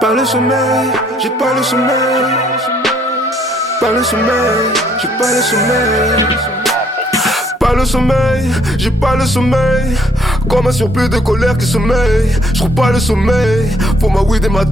pas le sommeil, j'ai pas le sommeil. Pas le sommeil, j'ai pas le sommeil. Pas le sommeil, j'ai pas le sommeil. Comme un surplus de colère qui sommeille. Je trouve pas le sommeil pour ma weed et ma.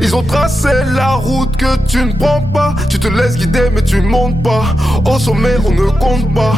Ils ont tracé la route que tu ne prends pas. Tu te laisses guider, mais tu montes pas. Au sommet, on ne compte pas.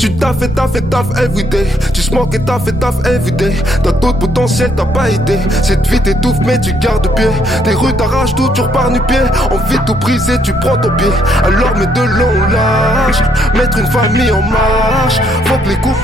Tu taffes et taffes et taffes everyday Tu smoke et taffes et taffes everyday T'as tout potentiel, t'as pas idée Cette vie t'étouffe mais tu gardes pied. Tes rues t'arrachent tout, tu repars nu pied. Envie de tout briser, tu prends ton pied. Alors mets de long large. Mettre une famille en marche. Faut que les coups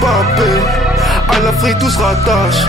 À la tout se rattache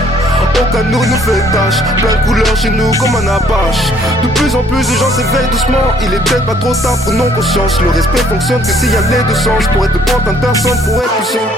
aucun nous ne fait tâche, plein de couleurs chez nous comme un apache. De plus en plus de gens s'éveillent doucement, il est peut-être pas trop tard pour non conscience. Le respect fonctionne que s'il y a les deux sens, pour être de en personne, pour être puissant.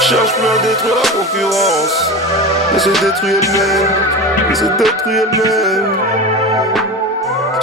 Cherche plus à détruire la concurrence, elle se détruit elle-même, elle se détruit elle-même.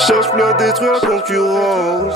Cherche plus à détruire la concurrence,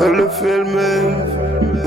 elle le fait elle-même,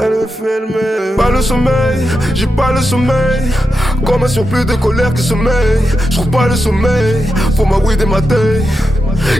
elle le fait elle-même. Pas le sommeil, j'ai pas le sommeil. Comme un surplus de colère qui sommeille. Je trouve pas le sommeil pour ma weed et ma.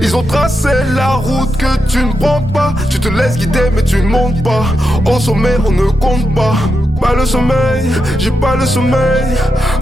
Ils ont tracé la route que tu ne prends pas. Tu te laisses guider, mais tu ne montes pas. Au sommet, on ne compte pas. Pas le sommeil, j'ai pas le sommeil.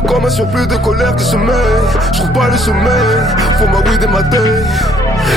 Comme un surplus de colère qui sommeille. Je trouve pas le sommeil pour ma weed ma taille.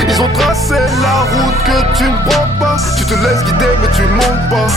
Ils ont tracé la route que tu ne prends pas. Tu te laisses guider, mais tu ne montes pas.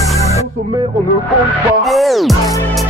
Au sommet, on ne compte pas.